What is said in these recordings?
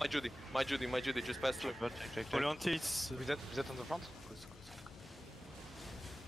My Judy, my Judy, my Judy, just pass through. Check, check, check. Volantis. Vous êtes, vous êtes on the front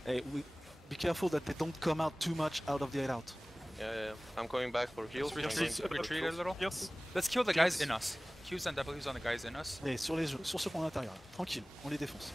Hey, we be careful that they don't come out too much out of the hideout. Yeah, yeah, yeah. I'm coming back for heals. I'm Retreat, going retreat a little. Yes. Let's kill the guys in us. Qs and W's on the guys in us. Allez, sur les sur ceux qu'on a à l'intérieur. Tranquille, on les défonce.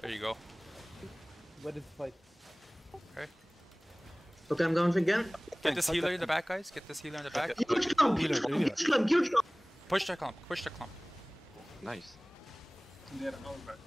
There you go. What is the fight? Okay, I'm going again. Get this healer in the back, guys. Get this healer in the back. Huge clump! Healer, healer. Huge clump! Huge clump! Push the clump. Push the clump. Nice.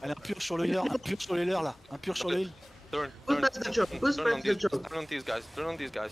Allez, un pur sur le healer, un pur sur le healer là. Un pur sur le heal. Turn, Who's turn, past the choke? Who's turn on past the these, choke? turn on these guys, turn on these guys.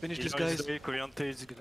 Finish this Healer is guys. die, Covenant is die.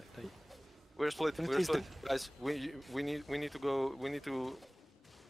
We're split, Turn we're these split. Guys, we, we need, we need to go, we need to...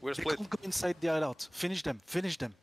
We're They split. can't go inside the hideout. Finish them, finish them.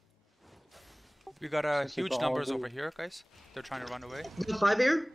We got uh, huge numbers over here, guys. They're trying to run away. Got five here?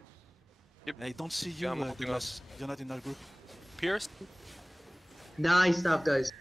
I don't see you, Yeah, I'm uh, holding Douglas. You're not in that group. Pierce, Nice stuff, guys.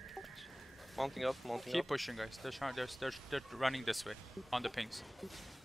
Mounting up, mounting up. keep up. pushing, guys. They're trying. They're, they're, they're running this way on the pings.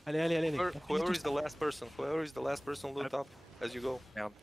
Allez, allez, allez, allez. Whoever, whoever is the last person, whoever is the last person, loot up as you go. Merde.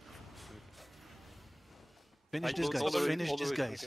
Finish I this go guys, all the way- finish this way, guys.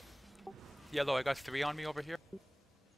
okay. Yellow, I got three on me over here.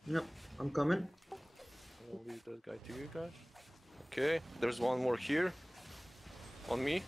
Yep, I'm coming. I'll leave that guy to you guys. Okay, there's one more here. On me.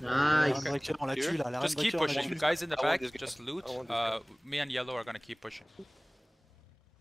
La Nice. Realmbreaker, on la Here. tue là, la Reine Just keep Breaker, on la pushing. tue. Guys in the I want back, this guy. just loot. I want this Uh, me and Yellow are gonna keep pushing.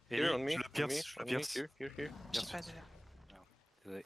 Here, on Ellie, me, je le on me, pierce, je le on me, pierce. here, here, here, Désolé.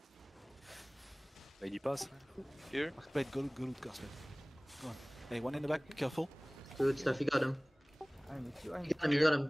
Bah, il y passe. here. Carspade, go loot, go loot, Carspade. Go on. Hey, one in the back, careful. Good stuff, you got him. I'm with you. I'm You got him, you got him.